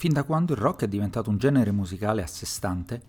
Fin da quando il rock è diventato un genere musicale a sé stante,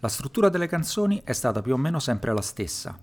la struttura delle canzoni è stata più o meno sempre la stessa.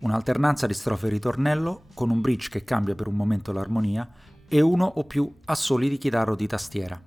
Un'alternanza di strofe e ritornello, con un bridge che cambia per un momento l'armonia, e uno o più assoli di chitarra o di tastiera.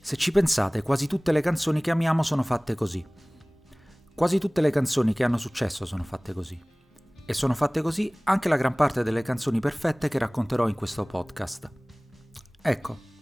Se ci pensate, quasi tutte le canzoni che amiamo sono fatte così. Quasi tutte le canzoni che hanno successo sono fatte così. E sono fatte così anche la gran parte delle canzoni perfette che racconterò in questo podcast. Ecco,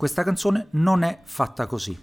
questa canzone non è fatta così.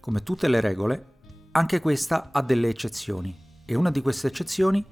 Come tutte le regole, anche questa ha delle eccezioni e una di queste eccezioni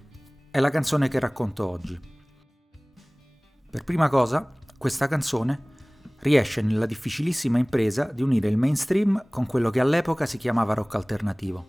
è la canzone che racconto oggi. Per prima cosa, questa canzone riesce nella difficilissima impresa di unire il mainstream con quello che all'epoca si chiamava rock alternativo.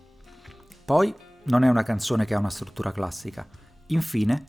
Poi non è una canzone che ha una struttura classica. Infine,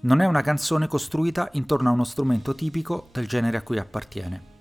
non è una canzone costruita intorno a uno strumento tipico del genere a cui appartiene.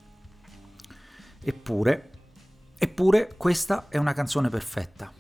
Eppure, eppure questa è una canzone perfetta.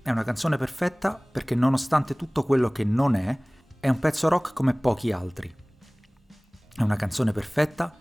È una canzone perfetta perché nonostante tutto quello che non è, è un pezzo rock come pochi altri. È una canzone perfetta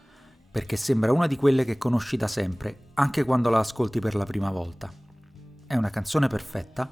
perché sembra una di quelle che conosci da sempre, anche quando la ascolti per la prima volta. È una canzone perfetta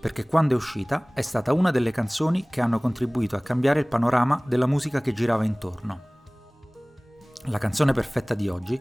perché quando è uscita è stata una delle canzoni che hanno contribuito a cambiare il panorama della musica che girava intorno. La canzone perfetta di oggi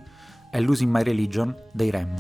è Losing My Religion dei Rem.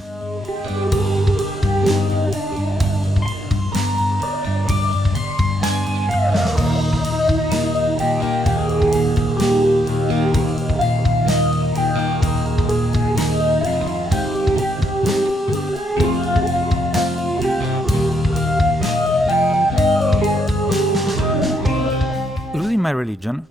My Religion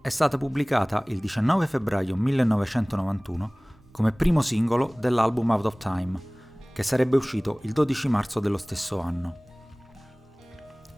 è stata pubblicata il 19 febbraio 1991 come primo singolo dell'album Out of Time, che sarebbe uscito il 12 marzo dello stesso anno.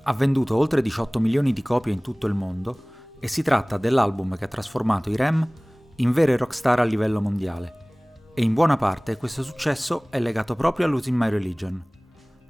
Ha venduto oltre 18 milioni di copie in tutto il mondo e si tratta dell'album che ha trasformato i Rem in vere rockstar a livello mondiale. E in buona parte questo successo è legato proprio a Losing My Religion.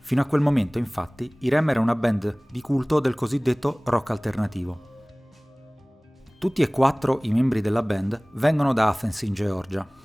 Fino a quel momento, infatti, i Rem era una band di culto del cosiddetto rock alternativo. Tutti e quattro i membri della band vengono da Athens in Georgia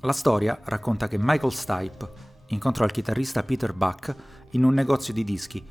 la storia racconta che Michael Stipe incontrò il chitarrista Peter Buck in un negozio di dischi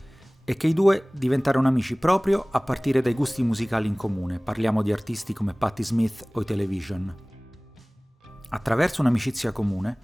e che i due diventarono amici proprio a partire dai gusti musicali in comune, parliamo di artisti come Patti Smith o i Television. Attraverso un'amicizia comune,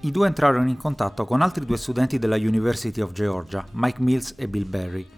i due entrarono in contatto con altri due studenti della University of Georgia, Mike Mills e Bill Berry,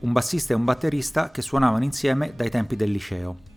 un bassista e un batterista che suonavano insieme dai tempi del liceo.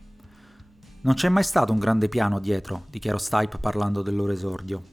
Non c'è mai stato un grande piano dietro, dichiarò Stipe parlando del loro esordio.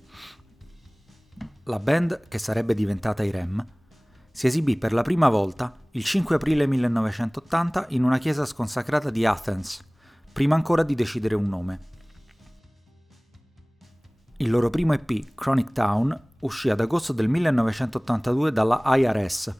La band, che sarebbe diventata i Rem, si esibì per la prima volta il 5 aprile 1980 in una chiesa sconsacrata di Athens, prima ancora di decidere un nome. Il loro primo EP, Chronic Town, uscì ad agosto del 1982 dalla IRS,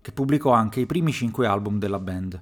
che pubblicò anche i primi cinque album della band.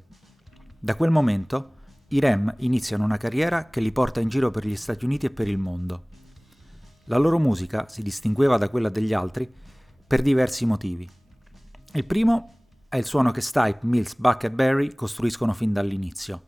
Da quel momento i Rem iniziano una carriera che li porta in giro per gli Stati Uniti e per il mondo. La loro musica si distingueva da quella degli altri per diversi motivi. Il primo è il suono che Stipe, Mills, Buck e Barry costruiscono fin dall'inizio.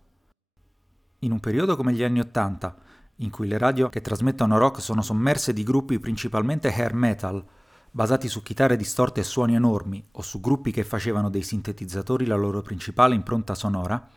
In un periodo come gli anni Ottanta, in cui le radio che trasmettono rock sono sommerse di gruppi principalmente hair metal, basati su chitarre distorte e suoni enormi, o su gruppi che facevano dei sintetizzatori la loro principale impronta sonora,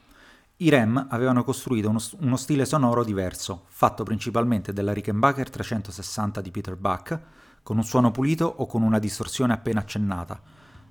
i Rem avevano costruito uno, uno, stile sonoro diverso, fatto principalmente della Rickenbacker 360 di Peter Buck, con un suono pulito o con una distorsione appena accennata,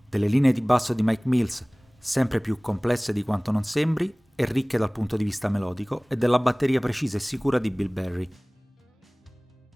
delle linee di basso di Mike Mills, sempre più complesse di quanto non sembri e ricche dal punto di vista melodico, e della batteria precisa e sicura di Bill Berry.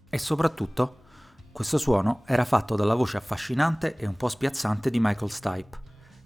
E soprattutto, questo suono era fatto dalla voce affascinante e un po' spiazzante di Michael Stipe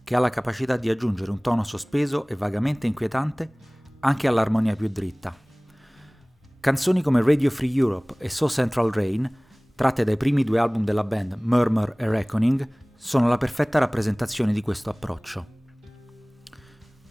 che ha la capacità di aggiungere un tono sospeso e vagamente inquietante anche all'armonia più dritta. Canzoni come Radio Free Europe e So Central Rain, tratte dai primi due album della band Murmur e Reckoning, sono la perfetta rappresentazione di questo approccio.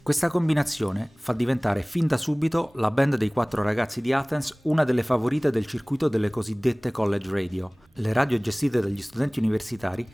Questa combinazione fa diventare fin da subito la band dei quattro ragazzi di Athens una delle favorite del circuito delle cosiddette college radio, le radio gestite dagli studenti universitari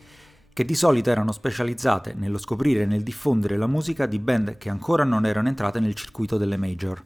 che di solito erano specializzate nello scoprire e nel diffondere la musica di band che ancora non erano entrate nel circuito delle major.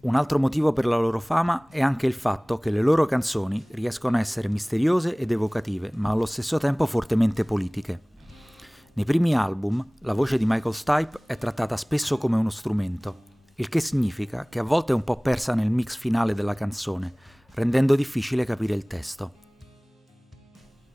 Un altro motivo per la loro fama è anche il fatto che le loro canzoni riescono a essere misteriose ed evocative, ma allo stesso tempo fortemente politiche. Nei primi album, la voce di Michael Stipe è trattata spesso come uno strumento, il che significa che a volte è un po' persa nel mix finale della canzone, rendendo difficile capire il testo.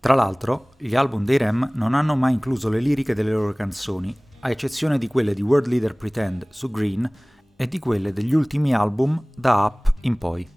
Tra l'altro, gli album dei Rem non hanno mai incluso le liriche delle loro canzoni, a eccezione di quelle di World Leader Pretend su Green e di quelle degli ultimi album da Up in poi.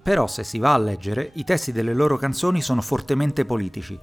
Però se si va a leggere, i testi delle loro canzoni sono fortemente politici,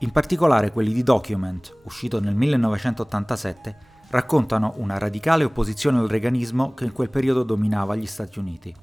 in particolare quelli di Document, uscito nel 1987, raccontano una radicale opposizione al reganismo che in quel periodo dominava gli Stati Uniti.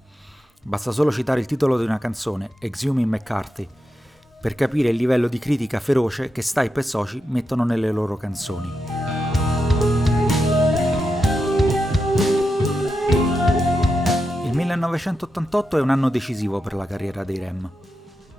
Basta solo citare il titolo di una canzone, Exhuming McCarthy, per capire il livello di critica feroce che Stipe e soci mettono nelle loro canzoni. Il 1988 è un anno decisivo per la carriera dei Rem.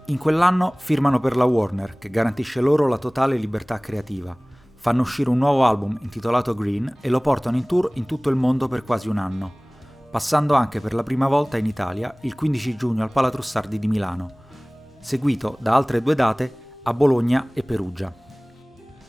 In quell'anno firmano per la Warner, che garantisce loro la totale libertà creativa. Fanno uscire un nuovo album intitolato Green e lo portano in tour in tutto il mondo per quasi un anno, passando anche per la prima volta in Italia il 15 giugno al Palatrussardi di Milano, seguito da altre due date a Bologna e Perugia.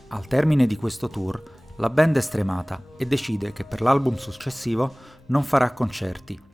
Al termine di questo tour, la band è stremata e decide che per l'album successivo non farà concerti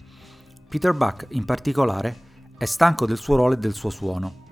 Peter Buck, in particolare, è stanco del suo ruolo e del suo suono.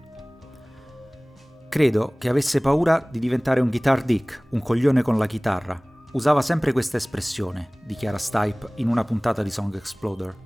Credo che avesse paura di diventare un guitar dick, un coglione con la chitarra. Usava sempre questa espressione, dichiara Stipe in una puntata di Song Exploder.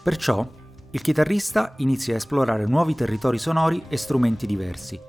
Perciò, il chitarrista inizia a esplorare nuovi territori sonori e strumenti diversi.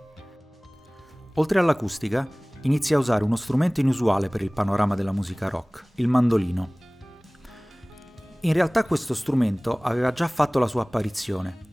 Oltre all'acustica, inizia a usare uno strumento inusuale per il panorama della musica rock, il mandolino. In realtà questo strumento aveva già fatto la sua apparizione.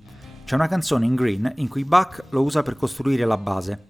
C'è una canzone in Green in cui Buck lo usa per costruire la base.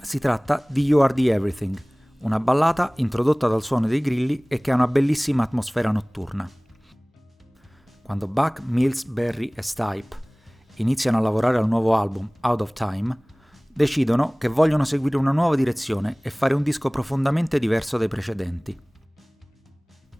Si tratta di You Are the Everything, una ballata introdotta dal suono dei grilli e che ha una bellissima atmosfera notturna. Quando Buck, Mills, Berry e Stipe iniziano a lavorare al nuovo album Out of Time, decidono che vogliono seguire una nuova direzione e fare un disco profondamente diverso dai precedenti.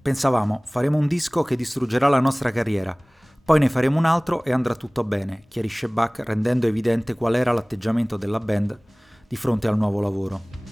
Pensavamo, faremo un disco che distruggerà la nostra carriera, poi ne faremo un altro e andrà tutto bene, chiarisce Buck rendendo evidente qual era l'atteggiamento della band di fronte al nuovo lavoro.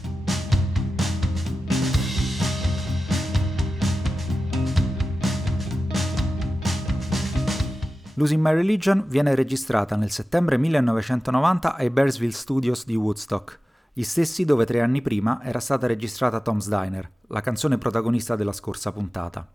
Losing My Religion viene registrata nel settembre 1990 ai Bearsville Studios di Woodstock, gli stessi dove tre anni prima era stata registrata Tom's Diner, la canzone protagonista della scorsa puntata.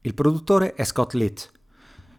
Il produttore è Scott Litt,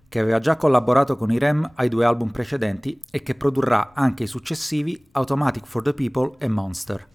che aveva già collaborato con i Rem ai due album precedenti e che produrrà anche i successivi Automatic for the People e Monster.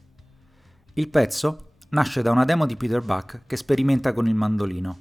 Il pezzo nasce da una demo di Peter Buck che sperimenta con il mandolino.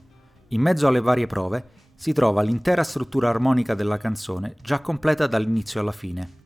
In mezzo alle varie prove si trova l'intera struttura armonica della canzone già completa dall'inizio alla fine.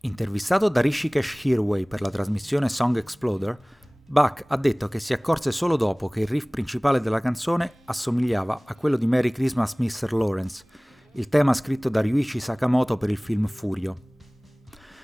Intervistato da Rishikesh Hirway per la trasmissione Song Exploder, Buck ha detto che si accorse solo dopo che il riff principale della canzone assomigliava a quello di Merry Christmas Mr. Lawrence, il tema scritto da Ryuichi Sakamoto per il film Furio.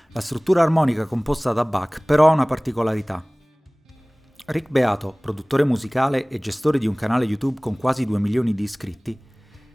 La struttura armonica composta da Buck però ha una particolarità. Rick Beato, produttore musicale e gestore di un canale YouTube con quasi 2 milioni di iscritti,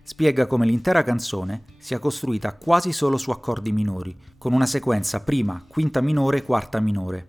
spiega come l'intera canzone sia costruita quasi solo su accordi minori, con una sequenza prima, quinta minore quarta minore.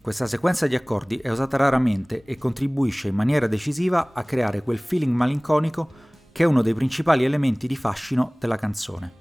Questa sequenza di accordi è usata raramente e contribuisce in maniera decisiva a creare quel feeling malinconico che è uno dei principali elementi di fascino della canzone.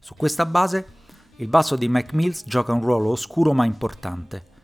Su questa base, il basso di Mac Mills gioca un ruolo oscuro ma importante.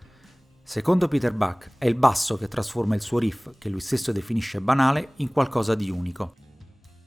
Secondo Peter Buck, è il basso che trasforma il suo riff, che lui stesso definisce banale, in qualcosa di unico.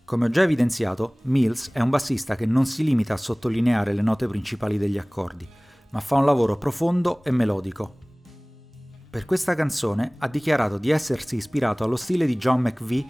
Come ho già evidenziato, Mills è un bassista che non si limita a sottolineare le note principali degli accordi, ma fa un lavoro profondo e melodico. Per questa canzone ha dichiarato di essersi ispirato allo stile di John McVie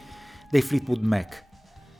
dei Fleetwood Mac,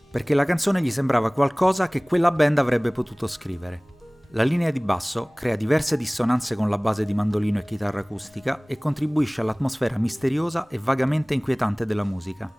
perché la canzone gli sembrava qualcosa che quella band avrebbe potuto scrivere. La linea di basso crea diverse dissonanze con la base di mandolino e chitarra acustica e contribuisce all'atmosfera misteriosa e vagamente inquietante della musica.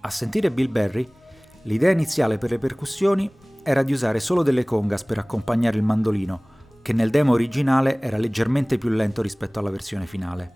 A sentire Bill Berry, l'idea iniziale per le percussioni era di usare solo delle congas per accompagnare il mandolino, che nel demo originale era leggermente più lento rispetto alla versione finale.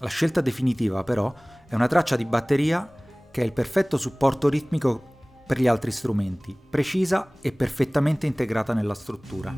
La scelta definitiva però è una traccia di batteria che è il perfetto supporto ritmico per gli altri strumenti, precisa e perfettamente integrata nella struttura.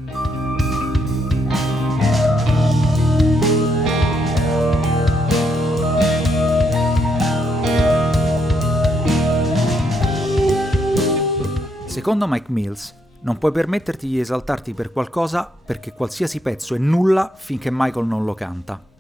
Secondo Mike Mills, non puoi permetterti di esaltarti per qualcosa perché qualsiasi pezzo è nulla finché Michael non lo canta.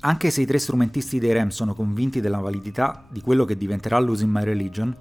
Anche se i tre strumentisti dei Rem sono convinti della validità di quello che diventerà Losing My Religion,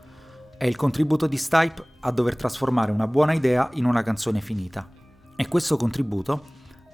è il contributo di Stipe a dover trasformare una buona idea in una canzone finita. E questo contributo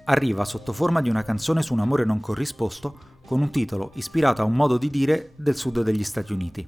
arriva sotto forma di una canzone su un amore non corrisposto con un titolo ispirato a un modo di dire del sud degli Stati Uniti.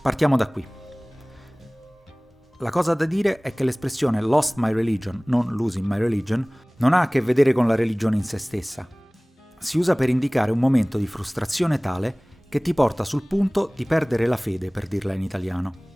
Partiamo da qui. La cosa da dire è che l'espressione lost my religion, non losing my religion, non ha a che vedere con la religione in se stessa. Si usa per indicare un momento di frustrazione tale che ti porta sul punto di perdere la fede, per dirla in italiano.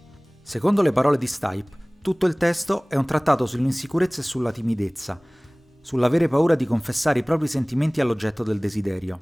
Secondo le parole di Stipe, tutto il testo è un trattato sull'insicurezza e sulla timidezza, sull'avere paura di confessare i propri sentimenti all'oggetto del desiderio.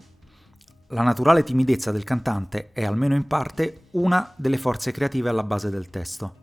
La naturale timidezza del cantante è, almeno in parte, una delle forze creative alla base del testo.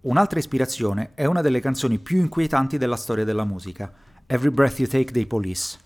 Un'altra ispirazione è una delle canzoni più inquietanti della storia della musica, Every Breath You Take dei Police.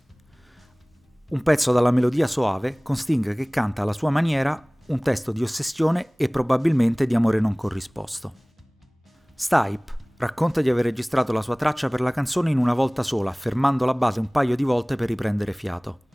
Un pezzo dalla melodia soave con Sting che canta alla sua maniera un testo di ossessione e probabilmente di amore non corrisposto. Stipe racconta di aver registrato la sua traccia per la canzone in una volta sola, fermando la base un paio di volte per riprendere fiato.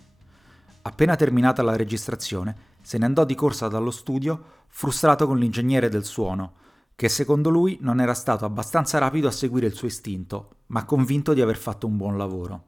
Appena terminata la registrazione, se ne andò di corsa dallo studio, frustrato con l'ingegnere del suono, che secondo lui non era stato abbastanza rapido a seguire il suo istinto, ma convinto di aver fatto un buon lavoro.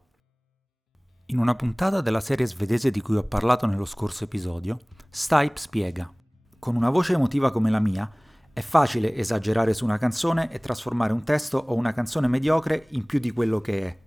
In una puntata della serie svedese di cui ho parlato nello scorso episodio, Stipe spiega: Con una voce emotiva come la mia, è facile esagerare su una canzone e trasformare un testo o una canzone mediocre in più di quello che è.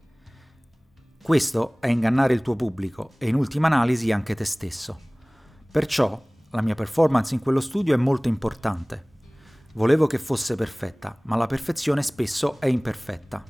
Questo è ingannare il tuo pubblico e in ultima analisi anche te stesso. Perciò la mia performance in quello studio è molto importante. Volevo che fosse perfetta, ma la perfezione spesso è imperfetta.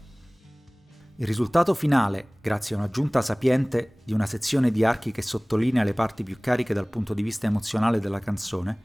Il risultato finale, grazie a un'aggiunta sapiente di una sezione di archi che sottolinea le parti più cariche dal punto di vista emozionale della canzone,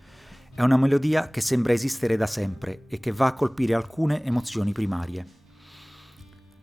è una melodia che sembra esistere da sempre e che va a colpire alcune emozioni primarie.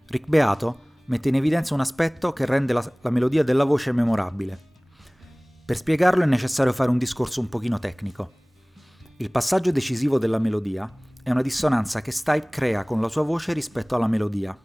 Rick Beato mette in evidenza un aspetto che rende la, la melodia della voce memorabile. Per spiegarlo è necessario fare un discorso un pochino tecnico. Il passaggio decisivo della melodia è una dissonanza che Stipe crea con la sua voce rispetto alla melodia,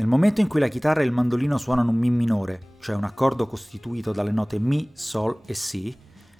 nel momento in cui la chitarra e il mandolino suonano un Mi minore, cioè un accordo costituito dalle note Mi, Sol e Si,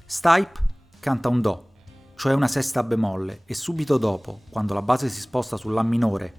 Stipe canta un Do, cioè una sesta bemolle, e subito dopo, quando la base si sposta sul La minore,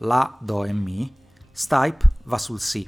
La, Do e Mi, Stipe va sul Si,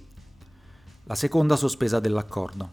la seconda sospesa dell'accordo.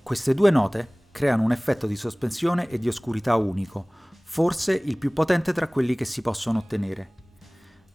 Queste due note creano un effetto di sospensione e di oscurità unico, forse il più potente tra quelli che si possono ottenere.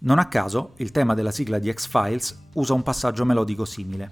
Non a caso, il tema della sigla di X-Files usa un passaggio melodico simile.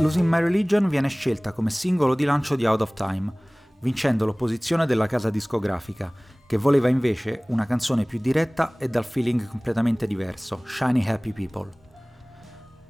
Losing My Religion viene scelta come singolo di lancio di Out of Time, vincendo l'opposizione della casa discografica, che voleva invece una canzone più diretta e dal feeling completamente diverso, Shiny Happy People.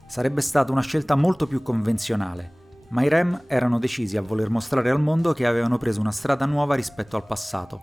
Sarebbe stata una scelta molto più convenzionale, ma i Rem erano decisi a voler mostrare al mondo che avevano preso una strada nuova rispetto al passato.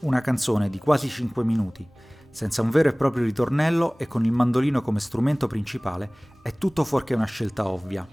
Una canzone di quasi 5 minuti, senza un vero e proprio ritornello e con il mandolino come strumento principale, è tutto fuorché una scelta ovvia.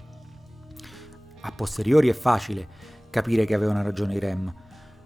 A posteriori è facile capire che avevano ragione i Rem,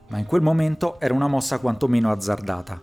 ma in quel momento era una mossa quantomeno azzardata,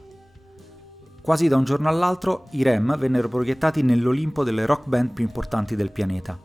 Quasi da un giorno all'altro i Rem vennero proiettati nell'Olimpo delle rock band più importanti del pianeta.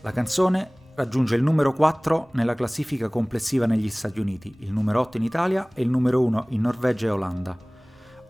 La canzone raggiunge il numero 4 nella classifica complessiva negli Stati Uniti, il numero 8 in Italia e il numero 1 in Norvegia e Olanda.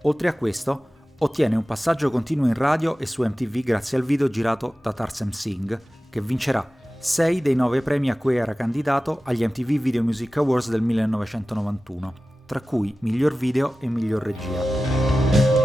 Oltre a questo, ottiene un passaggio continuo in radio e su MTV grazie al video girato da Tarsem Singh, che vincerà 6 dei 9 premi a cui era candidato agli MTV Video Music Awards del 1991, tra cui miglior video e miglior regia.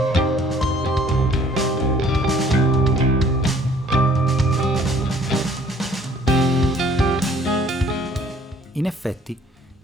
Effetti,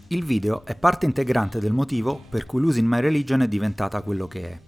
Il video è parte integrante del motivo per cui Losing My Religion è diventata quello che è.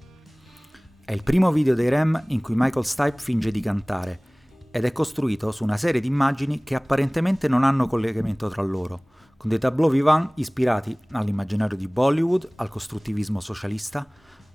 È il primo video dei Rem in cui Michael Stipe finge di cantare ed è costruito su una serie di immagini che apparentemente non hanno collegamento tra loro, con dei tableau vivant ispirati all'immaginario di Bollywood, al costruttivismo socialista,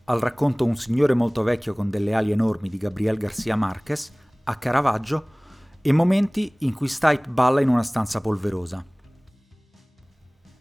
al racconto Un signore molto vecchio con delle ali enormi di Gabriel Garcia Marquez, a Caravaggio, e momenti in cui Stipe balla in una stanza polverosa.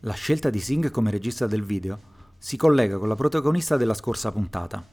La scelta di Singh come regista del video si collega con la protagonista della scorsa puntata.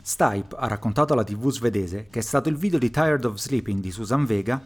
Stipe ha raccontato alla tv svedese che è stato il video di Tired of Sleeping di Susan Vega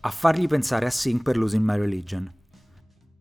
a fargli pensare a Singh per Losing My Religion.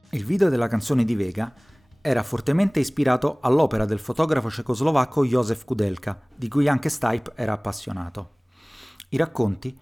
Il video della canzone di Vega era fortemente ispirato all'opera del fotografo cecoslovacco Józef Kudelka, di cui anche Stipe era appassionato. I racconti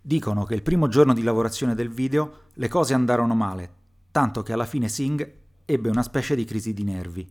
dicono che il primo giorno di lavorazione del video le cose andarono male, tanto che alla fine Singh ebbe una specie di crisi di nervi.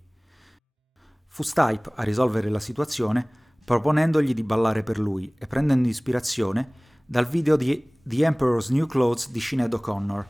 Fu Stipe a risolvere la situazione proponendogli di ballare per lui e prendendo ispirazione dal video di The Emperor's New Clothes di Sinead O'Connor,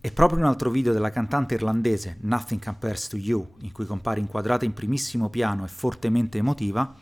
e proprio un altro video della cantante irlandese Nothing Compares to You, in cui compare inquadrata in primissimo piano e fortemente emotiva,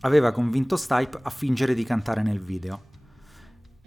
aveva convinto Stipe a fingere di cantare nel video.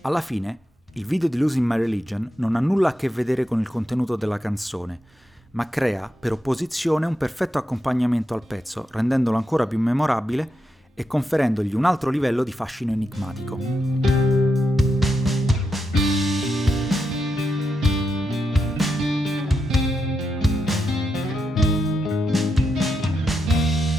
Alla fine, il video di Losing My Religion non ha nulla a che vedere con il contenuto della canzone, ma crea, per opposizione, un perfetto accompagnamento al pezzo, rendendolo ancora più memorabile e conferendogli un altro livello di fascino enigmatico.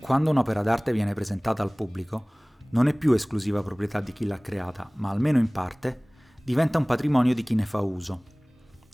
Quando un'opera d'arte viene presentata al pubblico, non è più esclusiva proprietà di chi l'ha creata, ma almeno in parte diventa un patrimonio di chi ne fa uso.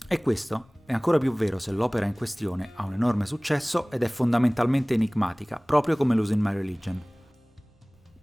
E questo è ancora più vero se l'opera in questione ha un enorme successo ed è fondamentalmente enigmatica, proprio come Losing My Religion.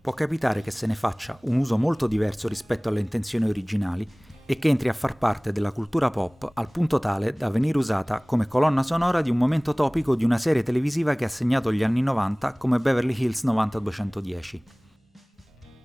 Può capitare che se ne faccia un uso molto diverso rispetto alle intenzioni originali e che entri a far parte della cultura pop al punto tale da venire usata come colonna sonora di un momento topico di una serie televisiva che ha segnato gli anni 90 come Beverly Hills 90210.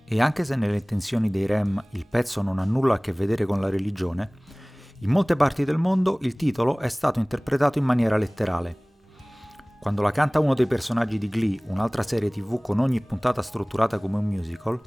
E anche se nelle intenzioni dei Rem il pezzo non ha nulla a che vedere con la religione, in molte parti del mondo il titolo è stato interpretato in maniera letterale. Quando la canta uno dei personaggi di Glee, un'altra serie tv con ogni puntata strutturata come un musical,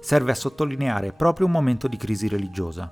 serve a sottolineare proprio un momento di crisi religiosa.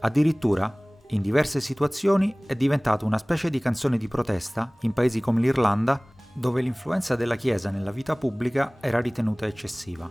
Addirittura, in diverse situazioni, è diventato una specie di canzone di protesta in paesi come l'Irlanda, dove l'influenza della Chiesa nella vita pubblica era ritenuta eccessiva.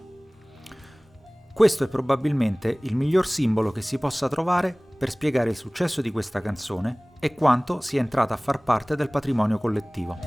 Questo è probabilmente il miglior simbolo che si possa trovare per spiegare il successo di questa canzone e quanto sia entrata a far parte del patrimonio collettivo.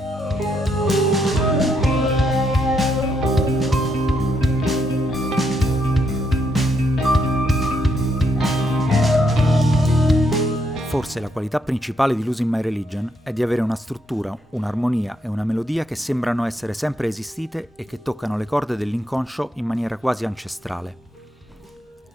Forse la qualità principale di Losing My Religion è di avere una struttura, un'armonia e una melodia che sembrano essere sempre esistite e che toccano le corde dell'inconscio in maniera quasi ancestrale.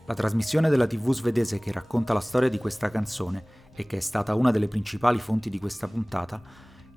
La trasmissione della TV svedese che racconta la storia di questa canzone e che è stata una delle principali fonti di questa puntata,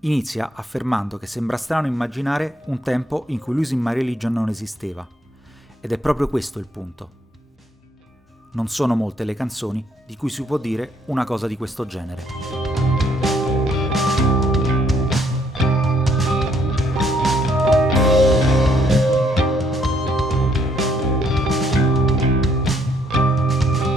inizia affermando che sembra strano immaginare un tempo in cui Losing My Religion non esisteva. Ed è proprio questo il punto non sono molte le canzoni di cui si può dire una cosa di questo genere.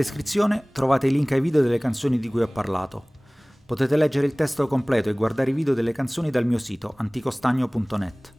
Descrizione trovate i link ai video delle canzoni di cui ho parlato. Potete leggere il testo completo e guardare i video delle canzoni dal mio sito anticostagno.net.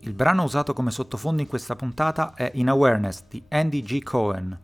Il brano usato come sottofondo in questa puntata è In Awareness di Andy G. Cohen,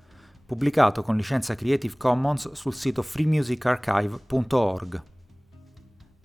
pubblicato con licenza Creative Commons sul sito freemusicarchive.org.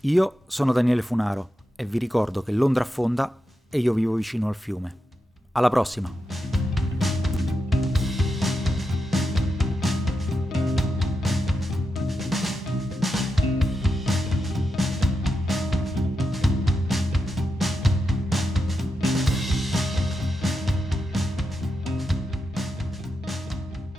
Io sono Daniele Funaro e vi ricordo che Londra affonda e io vivo vicino al fiume. Alla prossima!